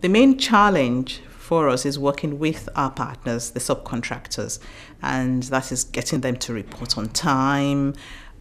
The main challenge for us is working with our partners, the subcontractors, and that is getting them to report on time.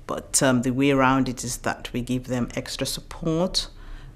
But um, the way around it is that we give them extra support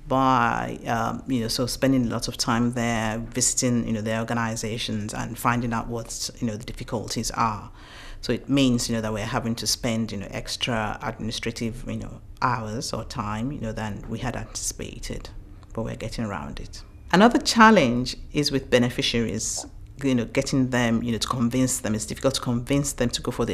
by um, you know so spending a lot of time there visiting you know their organizations and finding out what you know the difficulties are so it means you know that we're having to spend you know extra administrative you know hours or time you know than we had anticipated but we're getting around it another challenge is with beneficiaries you know, getting them, you know, to convince them. It's difficult to convince them to go for the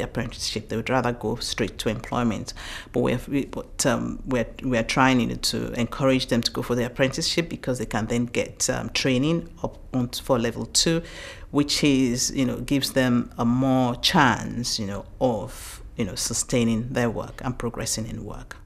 apprenticeship. They would rather go straight to employment. But we're, but um, we're, we're trying, you know, to encourage them to go for the apprenticeship because they can then get um, training up on for level two, which is, you know, gives them a more chance, you know, of, you know, sustaining their work and progressing in work.